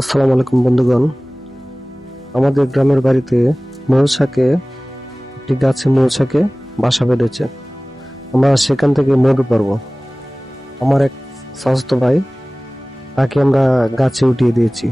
আসসালামু আলাইকুম বন্ধুগণ। আমাদের গ্রামের বাড়িতে মৌসাকে একটি গাছে মৌসাকে বাসা বেঁধেছে। আমরা সেখান থেকে মধু পারব আমার এক স্বাস্থ্য ভাই তাকে আমরা গাছে উঠিয়ে দিয়েছি।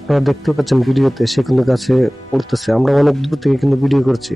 আপনারা দেখতে পাচ্ছেন ভিডিওতে সে কিন্তু গাছে উঠতেছে। আমরা অনেক দূর থেকে কিন্তু ভিডিও করছি।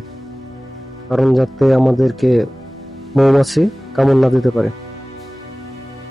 কারণ যাতে আমাদেরকে মৌমাছি কামড় না দিতে পারে।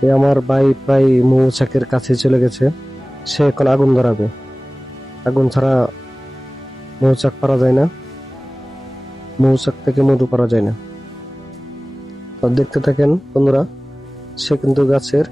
এ আমার ভাই প্রায় মৌচাকের কাছে চলে গেছে। সে এখন আগুন ধরাবে। আগুন ছাড়া মৌচাক পারা যায় না। মৌচাক থেকে মধু পারা যায় না। তো দেখতে থাকেন, বন্ধুরা, সে কিন্তু গাছের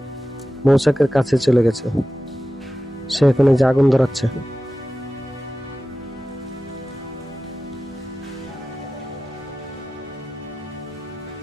মৌচাকের কাছে চলে গেছে। সে এখানে যে আগুন ধরাচ্ছে।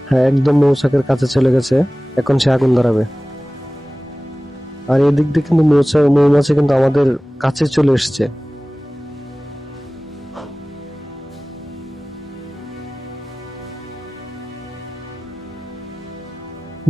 হ্যাঁ একদম মৌচাকের কাছে চলে গেছে। এখন সে আগুন ধরাবে। আর এদিক দিয়ে কিন্তু মৌচা, মৌমাছি কিন্তু আমাদের কাছে চলে এসেছে।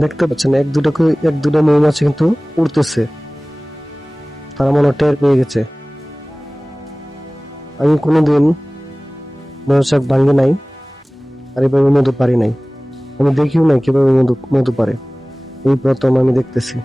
দেখতে পাচ্ছেন, এক দুটো এক দুটো মৌমাছি কিন্তু উড়তেছে। তারা মনে টের পেয়ে গেছে। আমি কোনোদিন মৌচাক ভাঙ্গি নাই, আর এভাবে মধু পারি নাই। আমি দেখিও নাই কীভাবে মধু মধু পারে। এই প্রথম আমি দেখতেছি।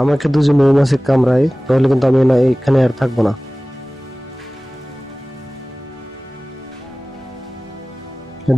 আমাকে দুজন মৌমাছি কামড়ায়, তাহলে কিন্তু আমি না, এখানে আর থাকব না।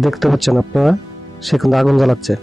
দেখতে পাচ্ছেন আপনারা? সে কিন্তু আগুন জ্বালাচ্ছে।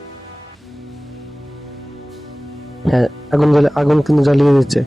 হ্যাঁ আগুন জ্বালে, আগুন কিন্তু জ্বালিয়ে দিচ্ছে।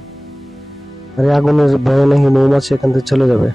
আর এই আগুনের ভয়ে নাকি মৌমাছি এখান থেকে চলে যাবে।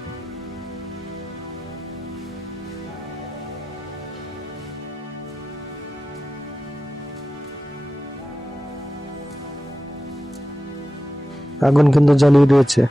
আগুন কিন্তু জ্বালিয়ে দিয়েছে।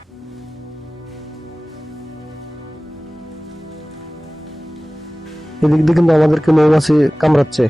এদিক দিয়ে কিন্তু আমাদেরকে মৌমাছি কামড়াচ্ছে।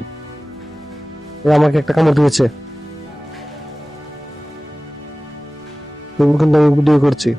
আমাকে একটা কামড় দিয়েছে। কিন্তু আমি ভিডিও করছি।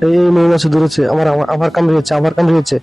এই মৌমাছি ধরেছে, আমার, আমার- আবার কামড়িয়েছে আবার কামড়িয়েছে।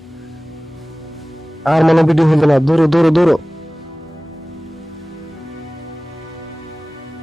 আর মনে ভিডিও হলো না। দৌড়ো দৌড়ো দৌড়ো।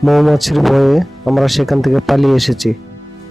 মৌমাছির ভয়ে আমরা সেখান থেকে পালিয়ে এসেছি।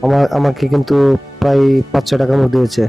আমার আমাকে কিন্তু প্রায় পাঁচশো টাকা মতো দিয়েছে।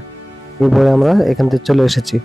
এই ভয়ে আমরা এখান থেকে চলে এসেছি।